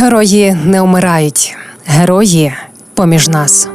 Герої не вмирають, герої поміж нас.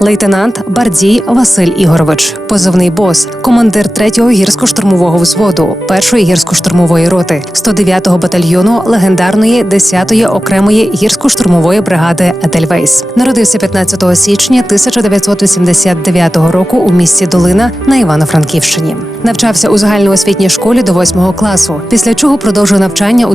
Лейтенант Бардій Василь Ігорович, позивний бос, командир 3-го гірсько-штурмового взводу, 1-ї гірсько-штурмової роти, 109-го батальйону легендарної 10-ї окремої гірсько-штурмової бригади Едельвейс. Народився 15 січня 1989 року у місті Долина на Івано-Франківщині. Навчався у загальноосвітній школі до 8 класу, після чого продовжив навчання у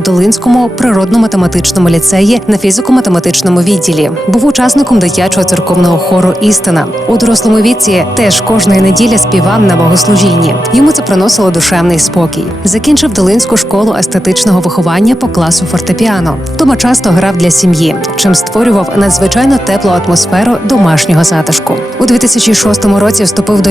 Долинському природно-математичному ліцеї на фізико-математичному відділі. Був учасником дитячого церковного хору Істина у дорослому віці. Теж кожної неділі співав на богослужінні. Йому це приносило душевний спокій. Закінчив Долинську школу естетичного виховання по класу фортепіано. Дома часто грав для сім'ї, чим створював надзвичайно теплу атмосферу домашнього затишку. У 2006 році вступив до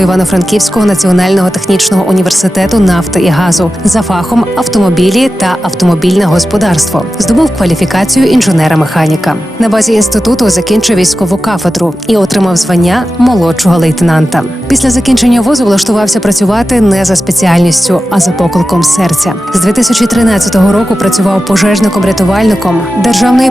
Івано-Франківського національного технічного університету нафти і газу за фахом автомобілі та автомобільне господарство. Здобув кваліфікацію інженера-механіка. На базі інституту закінчив військову кафедру і отримав звання молодшого лейтенанта. Після закінчення вузу влаштувався працювати не за спеціальністю, а за покликом серця. З 2013 року працював пожежником-рятувальником Державної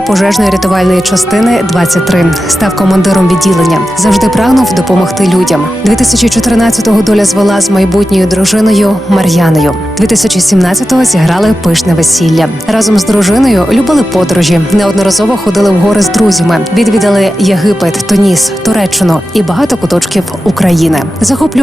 пожежної рятувальної частини 23. Став командиром відділення. Завжди прагнув допомогти людям. 2014-го доля звела з майбутньою дружиною Мар'яною. 2017-го зіграли пишне весілля. Разом з дружиною любили подорожі. Неодноразово ходили в гори з друзями. Відвідали Єгипет, Туніс, Туреччину і багато куточків України.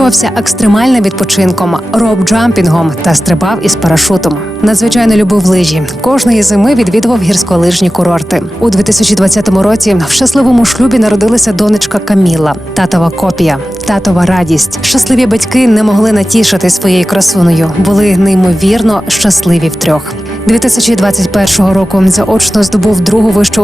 Захоплювався екстремальним відпочинком, роб-джампінгом та стрибав із парашутом. Надзвичайно любив лижі. Кожної зими відвідував гірськолижні курорти. У 2020 році в щасливому шлюбі народилася донечка Каміла, татова копія, татова радість. Щасливі батьки не могли натішити своєю красунею. Були неймовірно щасливі втрьох. 2021 року заочно здобув другу вищу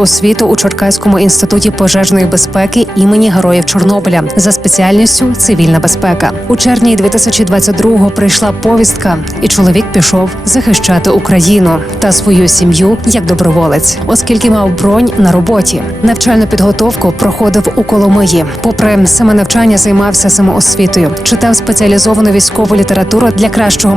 освіту у Черкаському інституті пожежної безпеки імені Героїв Чорнобиля за спеціальністю цивільна безпека. У червні 2022-го прийшла повістка, і чоловік пішов захищати Україну та свою сім'ю як доброволець, оскільки мав бронь на роботі. Навчальну підготовку проходив у Коломиї. Попри саме навчання, займався самоосвітою, читав спеціалізовану військову літературу для кращого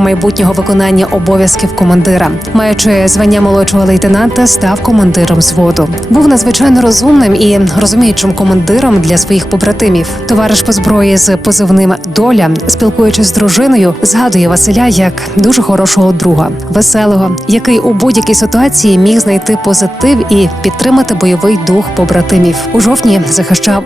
майбутнього виконання обов'язків командира. Маючи звання молодшого лейтенанта, став командиром зводу. Був надзвичайно розумним і розуміючим командиром для своїх побратимів. Товариш по зброї з позивним доля, спілкуючись з дружиною, згадує Василя як дуже хорошого друга, веселого, який у будь-якій ситуації міг знайти позитив і підтримати бойовий дух побратимів. У жовтні захищав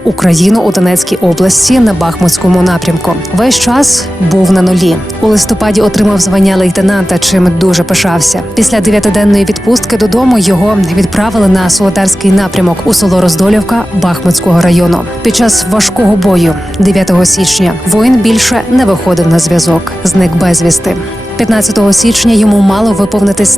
Україну у Донецькій області на Бахмутському напрямку. Весь час був на нулі. У листопаді отримав звання лейтенанта, чим дуже пишався. Після дев'ятиденної відпустки додому його відправили на Солодарський напрямок у село Роздолівка Бахмутського району. Під час важкого бою 9 січня воїн більше не виходив на зв'язок. Зник безвісти. 15 січня йому мало виповнитись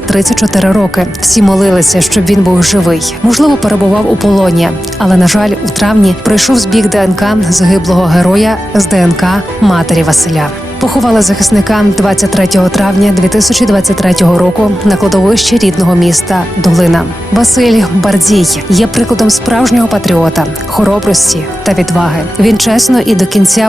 34 роки. Всі молилися, щоб він був живий. Можливо, перебував у полоні, але на жаль, у травні пройшов збіг ДНК загиблого героя з ДНК матері Василя. Поховали захисника 23 травня 2023 року на кладовищі рідного міста Долина. Василь Бардій є прикладом справжнього патріота, хоробрості та відваги. Він чесно і до кінця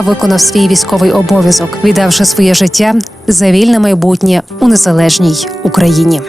виконав свій військовий обов'язок, віддавши своє життя за вільне майбутнє у незалежній Україні.